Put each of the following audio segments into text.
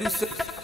elusive,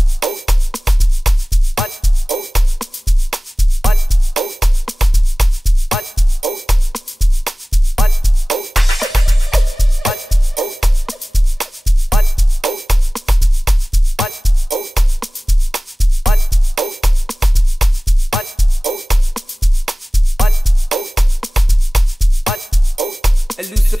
elusive,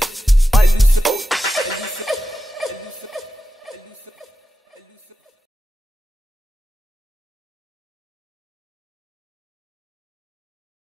elusive.